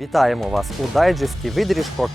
Вітаємо вас у дайджесті від Ріжко.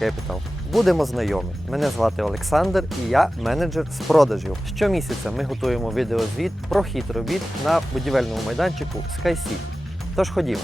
Будемо знайомі. Мене звати Олександр і я менеджер з продажів. Щомісяця ми готуємо відеозвіт про хід робіт на будівельному майданчику Sky. Тож ходімо.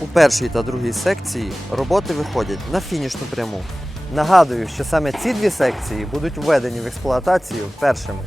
У першій та другій секції роботи виходять на фінішну пряму. Нагадую, що саме ці дві секції будуть введені в експлуатацію першими.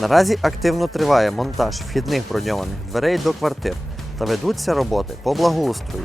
Наразі активно триває монтаж вхідних броньованих дверей до квартир та ведуться роботи по благоустрою.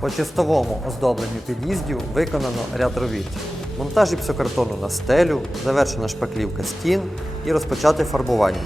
По чистовому оздобленню під'їздів виконано ряд робіт. Монтаж гіпсокартону на стелю, завершена шпаклівка стін і розпочати фарбування.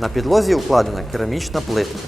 На підлозі укладена керамічна плитка.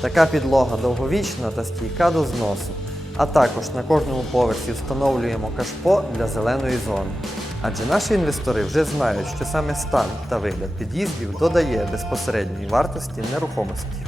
Така підлога довговічна та стійка до зносу. А також на кожному поверсі встановлюємо кашпо для зеленої зони. Адже наші інвестори вже знають, що саме стан та вигляд під'їздів додає безпосередньої вартості нерухомості.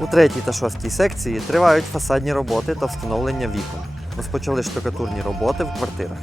У третій та шостій секції тривають фасадні роботи та встановлення вікон. Розпочали штукатурні роботи в квартирах.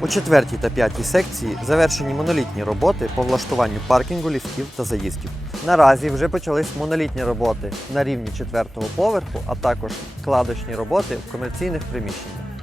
У четвертій та п'ятій секції завершені монолітні роботи по влаштуванню паркінгу, ліфтів та заїздів. Наразі вже почались монолітні роботи на рівні четвертого поверху, а також кладочні роботи в комерційних приміщеннях.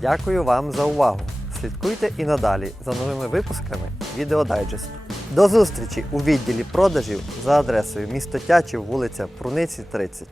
Дякую вам за увагу! Слідкуйте і надалі за новими випусками відеодайджесту. До зустрічі у відділі продажів за адресою місто Тячів, вулиця Пруниці, 30.